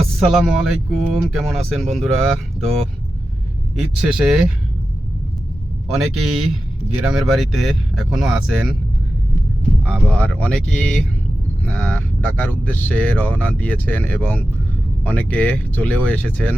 আসসালামু আলাইকুম, কেমন আছেন বন্ধুরা? তো, ঈদ শেষে অনেকেই গ্রামের বাড়িতে এখনও আছেন। আবার অনেকেই ঢাকার উদ্দেশ্যে রওনা দিয়েছেন এবং অনেকে চলেও এসেছেন।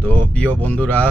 তো, প্রিয় বন্ধুরা,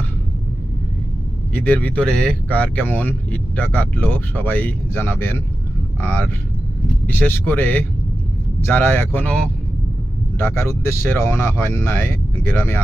ঈদের ভিতরে কার কেমন ঈদটা কাটলো সবাই জানাবেন। আর বিশেষ করে যারা এখনও ঢাকার উদ্দেশ্যে রওনা হন নাই গ্রামে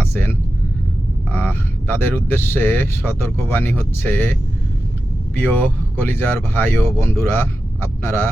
আহ, তাদের উদ্দেশ্যে সতর্কবাণী হচ্ছে প্রিয় কলিজার ভাই ও বন্ধুরা আপনারা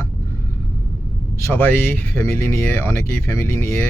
সবাই ফ্যামিলি নিয়ে অনেকেই ফ্যামিলি নিয়ে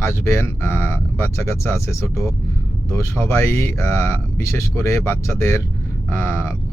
আসবেন। বাচ্চা কাচ্চা আছে ছোট। তো সবাই বিশেষ করে বাচ্চাদের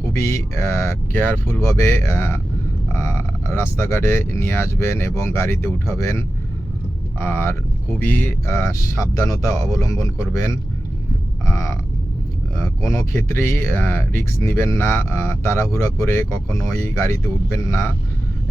খুবই কেয়ারফুলভাবে রাস্তাঘাটে নিয়ে আসবেন এবং গাড়িতে উঠাবেন। আর খুবই সাবধানতা অবলম্বন করবেন। কোনো ক্ষেত্রেই রিস্ক নেবেন না। তাড়াহুড়া করে কখনোই গাড়িতে উঠবেন না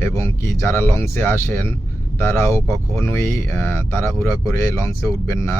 এবং কি যারা লঞ্চে আসেন, তারাও কখনোই তাড়াহুড়া করে লঞ্চে উঠবেন না।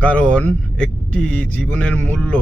কারণ একটি জীবনের মূল্য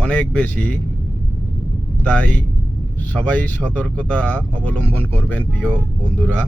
অনেক বেশি, তাই সবাই সতর্কতা অবলম্বন করবেন প্রিয় বন্ধুরা।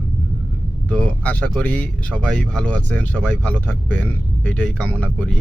তো আশা করি সবাই ভালো আছেন, সবাই ভালো থাকবেন, এইটাই কামনা করি।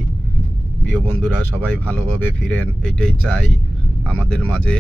প্রিয় বন্ধুরা, সবাই ভালোভাবে ফিরেন, এইটাই চাই আমাদের মাঝে।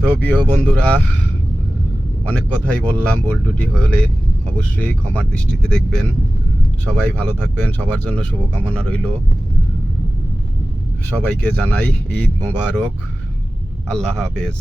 তো প্রিয় বন্ধুরা, অনেক কথাই বললাম বলটুটি হলে অবশ্যই ক্ষমার দৃষ্টিতে দেখবেন। সবাই ভালো থাকবেন, সবার জন্য শুভকামনা রইল। সবাইকে জানাই ঈদ মোবারক। আল্লাহ হাফেজ।